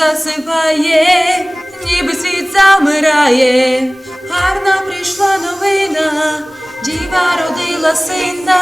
засипає, ніби світ замирає. Гарна прийшла новина, діва родила сина.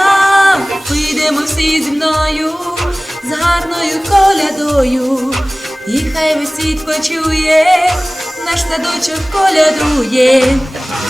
Підемо всі зі мною з гарною колядою, і хай весь світ почує, наш садочок колядує.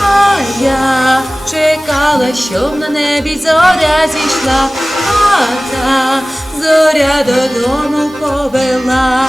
А я чекала, щоб на небі зоря зійшла, а та зоря додому повела.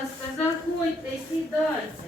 Ласка, заходьте, сідайте.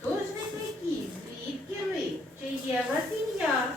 Хто ж ви такі? Звідки ви? Чи є вас ім'я?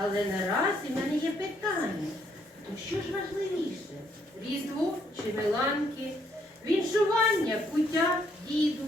Але наразі в мене є питання. то що ж важливіше? Різдво чи Миланки, віншування, куття, діду,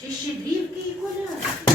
чи щедрівки і колядки?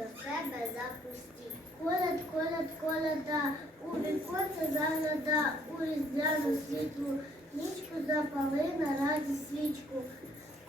До себе запустіть. Коляд, коляд, коляда, у віконце загляда, у різдвяну світлу, нічку запали на раді свічку.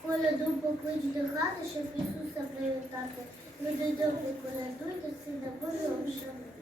Коляду поклич до хати, щоб Ісуса привітати. Люди добрі колядуйте, сина Божого вшануйте.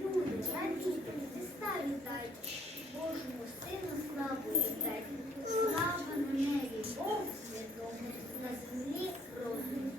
Люди, радійте, Христа вітайте, Божому Сину славу вітайте. Слава на небі, Богу святому, на землі розум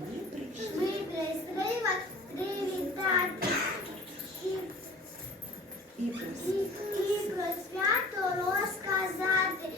Ми прийшли вас привітати. І, і, і про свято розказати.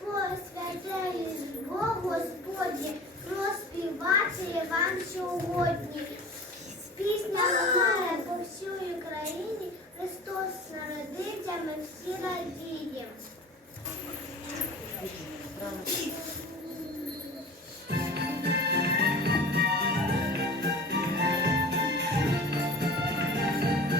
По святе Різдво, Господі, розпівати вам сьогодні.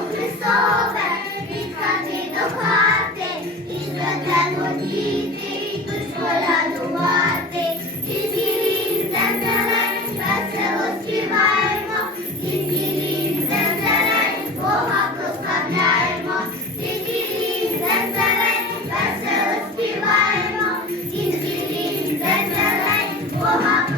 dobry sowet, witka the dokładnie.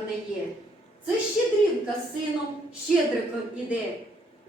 Гарне є. Це щедрівка з сином щедриком іде.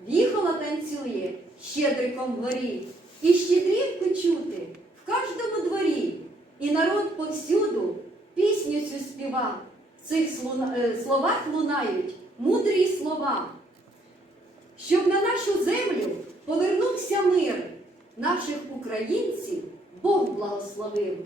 Віхола танцює щедриком дворі. І щедрівку чути в кожному дворі. І народ повсюду пісню цю співа. В цих е, словах лунають мудрі слова. Щоб на нашу землю повернувся мир, наших українців Бог благословив.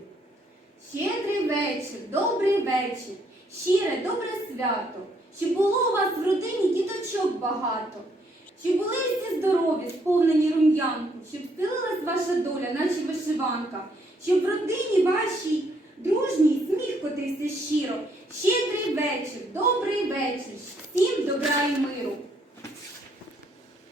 Щедрий вечір, добрий вечір, щире, добре свято, щоб було у вас в родині діточок багато, щоб були всі здорові, сповнені рум'янку, щоб стелилась ваша доля, наче вишиванка, щоб в родині вашій дружній сміх котився щиро. Щедрий вечір, добрий вечір, всім добра і миру.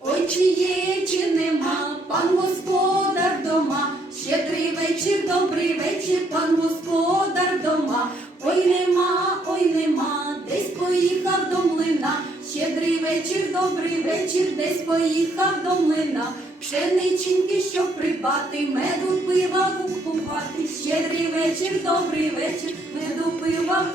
Ой, чи є, чи нема, пан господар дома, щедрий вечір, добрий вечір, пан господар дома. Ой, нема, ой, нема, десь поїхав до млина. Щедрий вечір, добрий вечір, десь поїхав до млина. Пшениченьки, щоб придбати, меду пива купувати. Щедрий вечір, добрий вечір, меду пива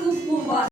купувати.